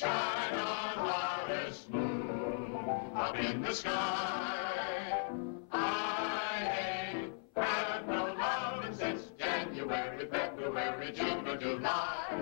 shine on harvest moon up in the sky. I ain't had no loving since January, February, June, or July.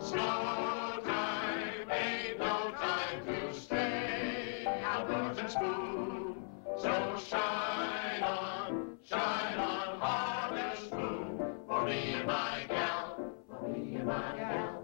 Snow time ain't no time to stay outdoors and spoon. So shine on, shine on harvest moon for me and my gal, for me and my gal.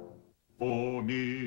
For me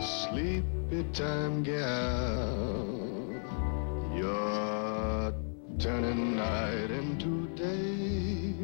Sleepy time gal, you're turning night into day.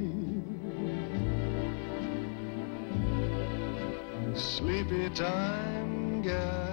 Sleepy time gal,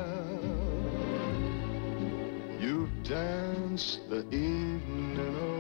danced the evening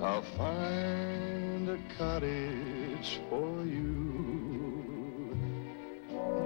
I'll find a cottage for you.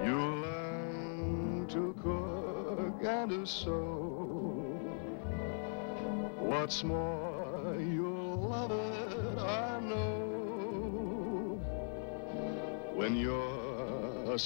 You'll learn to cook and to sew. What's more, you'll love it, I know. When you're a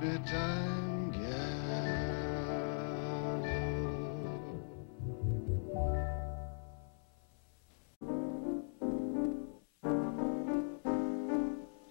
Sleepy time.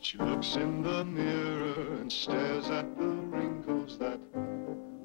She looks in the mirror and stares at the wrinkles that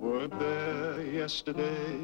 weren't there yesterday.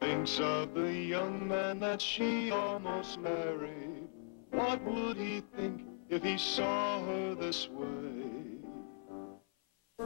Thinks of the young man that she almost married. What would he think if he saw her this way?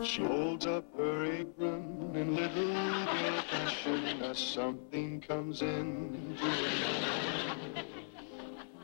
She holds up her apron in little girl fashion as something comes in.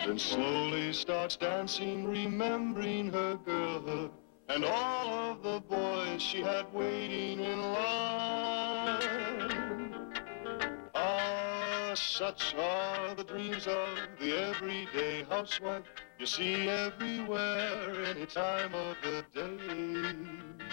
Then slowly starts dancing, remembering her girlhood and all of the boys she had waiting in line. Ah, such are the dreams of the everyday housewife you see everywhere, any time of the day.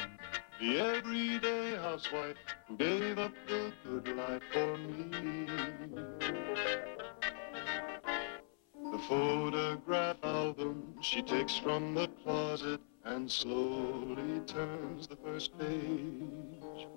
The everyday housewife who gave up the good life for me. The photograph album she takes from the closet and slowly turns the first page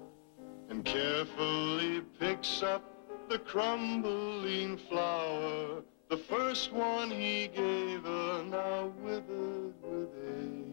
and carefully picks up the crumbling flower, the first one he gave her, now withered with age.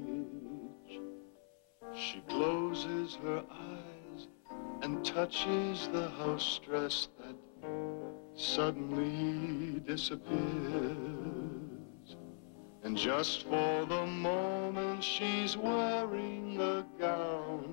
She closes her eyes and touches the house dress that suddenly disappears. And just for the moment she's wearing a gown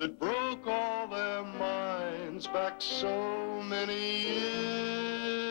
that broke all their minds back so many years.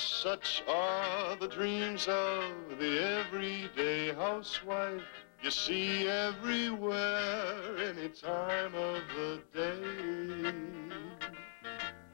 such are the dreams of the everyday housewife. You see everywhere, any time of the day.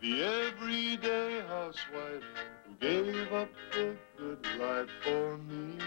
The everyday housewife who gave up the good life for me.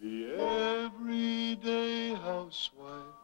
The everyday housewife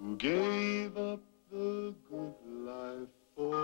who gave up the good our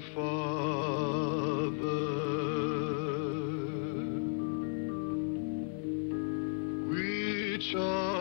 Father, which art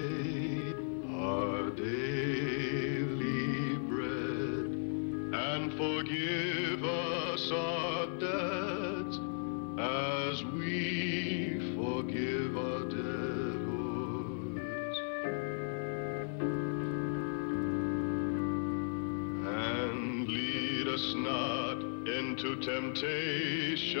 temptation,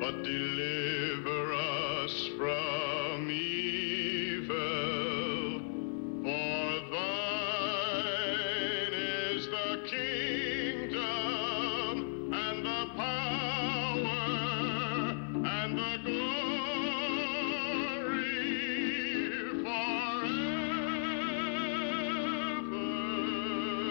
but deliver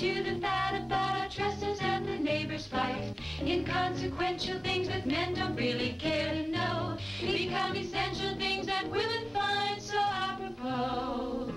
the fat about our tresses and the neighbor's fight. Inconsequential things that men don't really care to know become essential things that women find so apropos.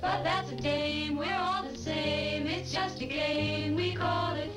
But that's a dame, we're all the same. It's just a game, we call it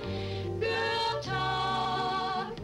girl talk.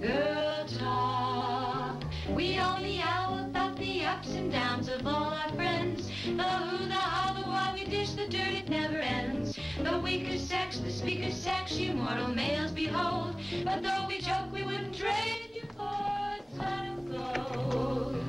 Girl talk. We only owl about the ups and downs of all our friends. The who, the how, the why we dish the dirt, it never ends. The weaker sex, the speaker sex, you mortal males behold. But though we joke, we wouldn't trade you for a ton of gold.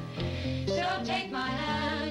So take my hand,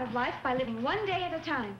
out of life by living one day at a time.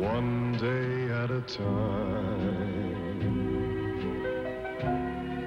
One day at a time.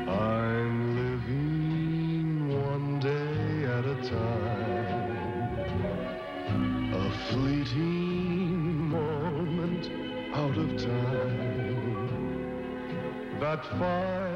I'm living one day at a time. A fleeting moment out of time that finds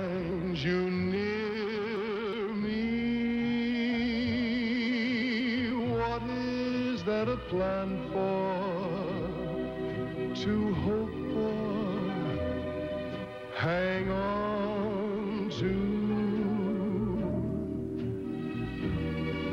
is there to plan for? To hope for? Hang on to?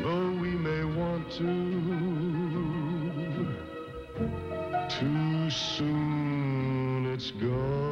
Though we may want to, too soon it's gone.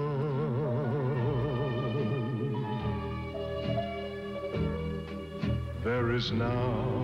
There is now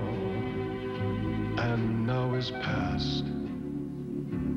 has passed.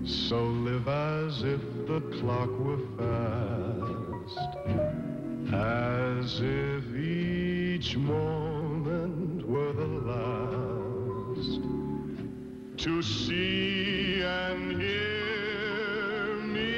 So live as if the clock were fast. As if each moment were the last. To see and hear me.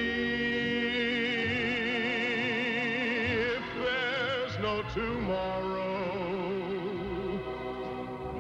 If there's no tomorrow,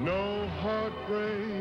no heartbreak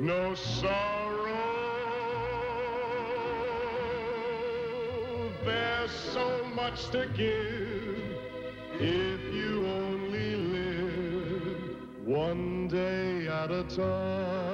no sorrow. There's so much to give if you only live one day at a time.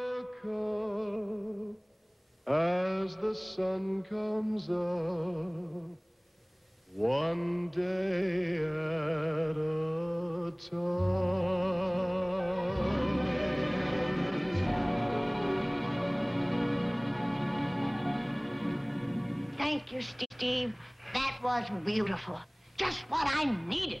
was beautiful. Just what I needed.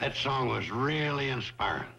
That song was really inspiring.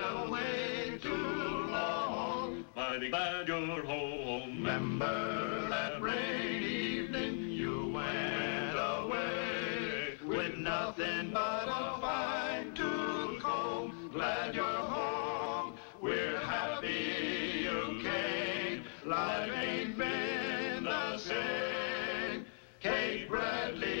Life ain't been the same. Kate Bradley.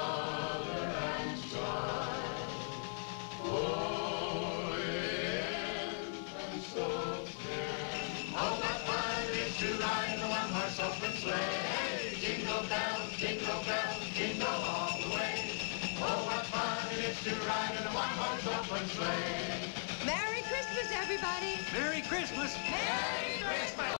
Everybody. Merry Christmas. Merry Christmas.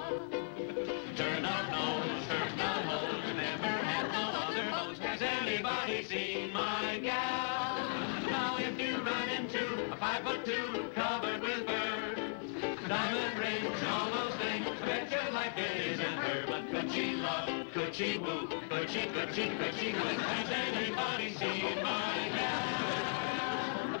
She love, could she woo, could she, could she, could she woo? Has anybody seen my gal?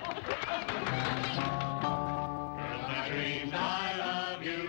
Girl, my dreams, I love you.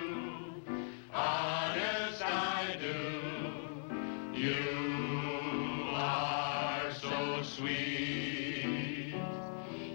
Honest, I do. You are so sweet.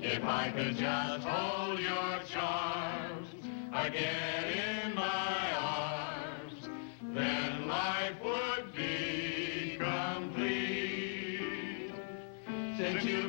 If I could just hold your charms again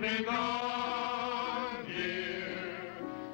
Since gone, dear,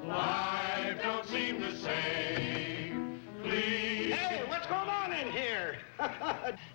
life don't seem the same. Please. Hey, what's going on in here?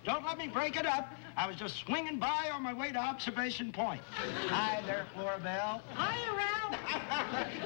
Don't let me break it up. I was just swinging by on my way to Observation Point. Hi there, Flora Belle. Hi, around.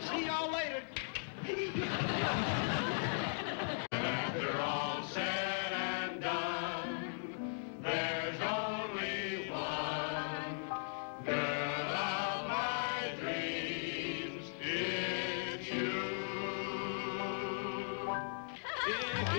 See y'all later. After all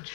words.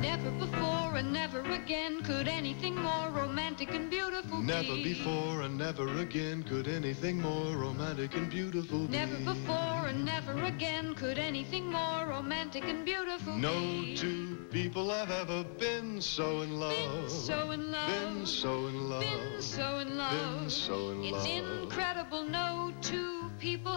Never before and never again could anything more romantic and beautiful Never be. before and never again could anything more romantic and beautiful be. Never before and never again could anything more romantic and beautiful No be. two people have ever been so in love. Been so in love. Been so in love. Been so in love. Been so in it's incredible no two people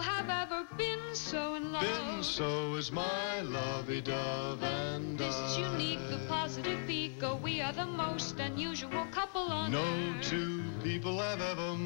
have ever been so in love. Been so is my lovey-dove and This is unique, the positive pico. We are the most unusual couple on earth. No two people have ever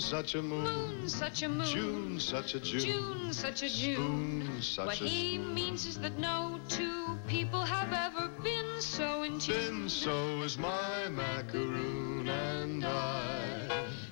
such a moon. Moon, such a moon. June, such a June. June, such a June. Spoon, such what a he spoon. means is that no two people have ever been so in tune. Been so is my macaroon and I.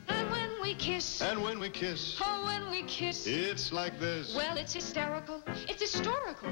And when we kiss, And when we kiss, oh, when we kiss, it's like this. well, it's hysterical. It's historical.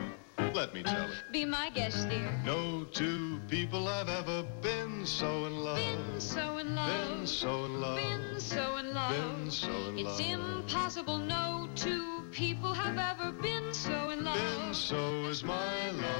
Let me uh, tell it. Be my guest, dear. No two people I've ever been so in love. Been so in love. Been so in love. Been so in love. Been so in love. It's impossible no two people have ever been so in love. Been so is my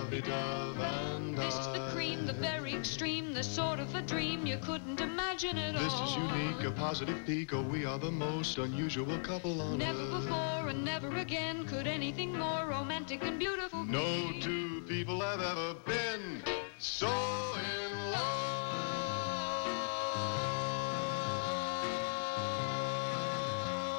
lovey-dove and This is the cream, the very extreme, the sort of a dream you couldn't imagine at This all. This is unique, a positive peak. Oh, we are the most unusual couple on Never earth. before and never again could anything more romantic and beautiful No be. two people have ever been so in love.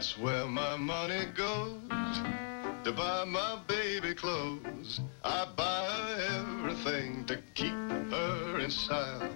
That's where my money goes to buy my baby clothes. I buy her everything to keep her in style.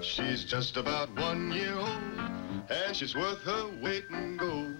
She's just about one year old, and she's worth her weight in gold.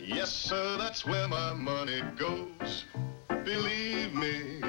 Yes, sir, that's where my money goes. Believe me,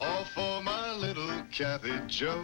all for my little Kathy Jo.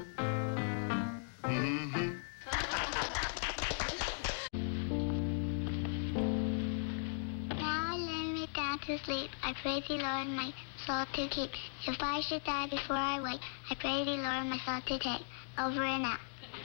To sleep, I pray thee, Lord, my soul to keep. If I should die before I wake, I pray thee, Lord, my soul to take. Over and out.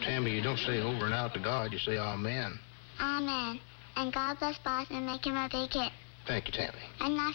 Tammy, you don't say over and out to God, you say amen. Amen. And God bless Boss and make him a big hit. Thank you, Tammy. And not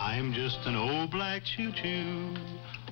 I'm just an old black choo-choo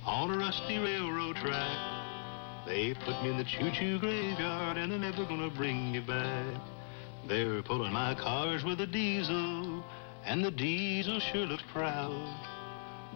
on a rusty railroad track. They put me in the choo-choo graveyard and they're never gonna bring me back. They're pulling my cars with a diesel and the diesel sure looks proud.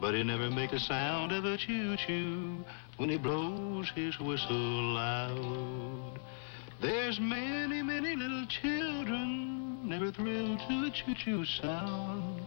But he never make a sound of a choo-choo when he blows his whistle loud. There's many, many little children never thrilled to a choo-choo sound.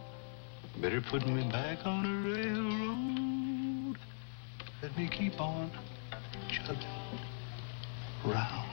Better put me back on the railroad. Let me keep on chugging round.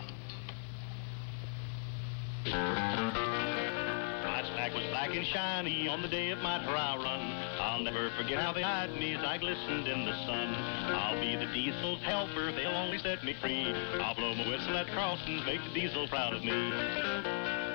And shiny on the day of my trial run. I'll never forget how they eyed me as I glistened in the sun. I'll be the diesel's helper, they'll only set me free. I'll blow my whistle at crossings, make the diesel proud of me.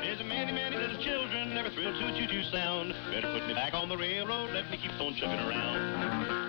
There's a many, many little children never thrilled to a choo-choo sound. Better put me back on the railroad, let me keep on chugging around.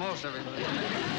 Almost everybody.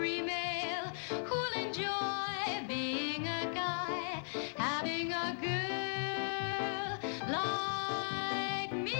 Free male who'll enjoy being a guy, having a girl like me.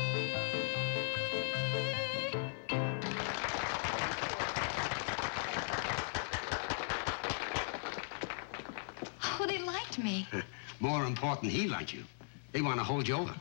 Oh, they liked me. More important, he liked you. They want to hold you over.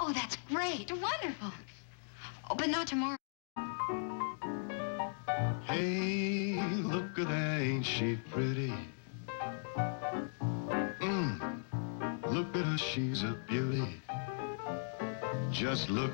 Oh, that's great. Wonderful. Oh, but not tomorrow.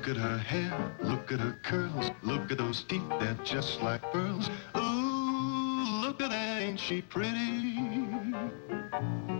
Look at her hair, look at her curls, look at those teeth, they're just like pearls. Ooh, look at that, ain't she pretty?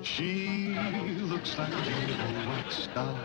She looks like a beautiful rock star.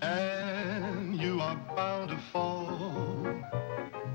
And you are bound to fall.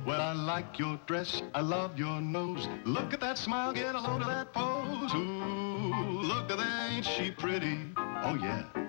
Well, I like your dress, I love your nose. Look at that smile, get a load of that pose. Ooh, look at that, ain't she pretty? Oh, yeah.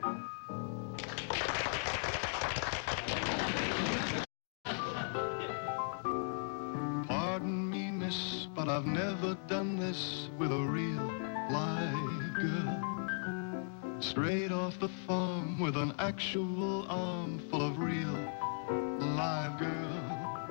With an actual armful of real live girl.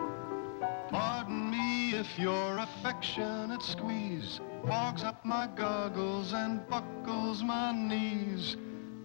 Pardon me if your affectionate squeeze fogs up my goggles and buckles my knees.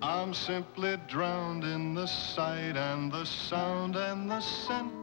I'm simply drowned in the sight and the sound and the scent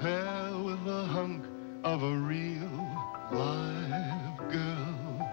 compare with the hunk of a real live girl.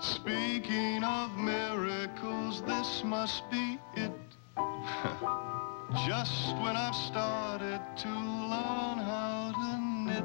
Speaking of miracles, this must be it. Just when I've started to learn how to knit,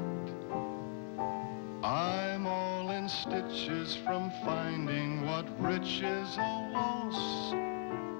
I'm all in stitches from finding what riches a waltz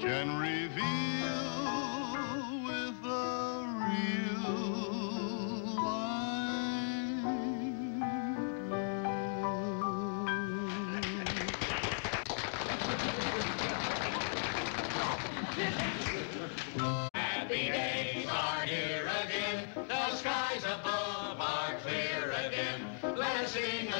can reveal with a real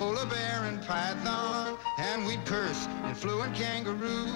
polar bear and python, and we'd curse in fluent kangaroo.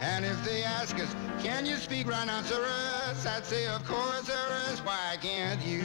And if they ask us, can you speak rhinoceros? I'd say, of course there is. Why can't you?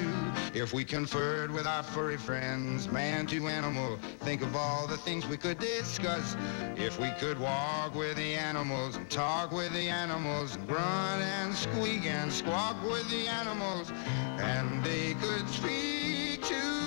If we conferred with our furry friends, man to animal, think of all the things we could discuss. If we could walk with the animals and talk with the animals and grunt and squeak and squawk with the animals, and they could speak to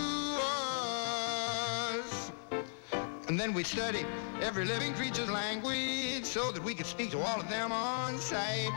And then we'd study every living creature's language so that we could speak to all of them on sight.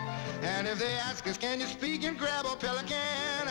And if they ask us, can you speak in crab or pelican?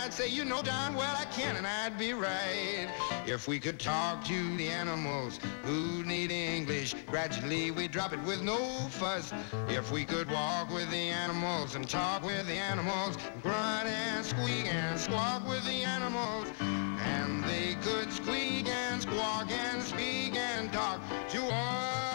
I'd say, you know darn well I can, and I'd be right. If we could talk to the animals who need English, gradually we'd drop it with no fuss. If we could walk with the animals and talk with the animals, grunt and squeak and squawk with the animals, and they could squeak and squawk and speak and talk to us.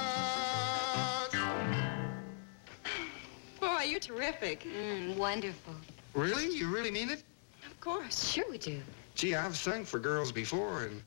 Boy, you're terrific. Mm, wonderful. Really? You really mean it? Of course. Sure we do. Gee, I've sung for girls before, and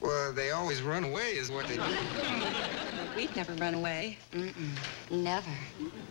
well, they always run away, is what they do. We'd never run away. Mm-mm. Never.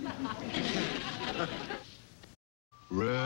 Red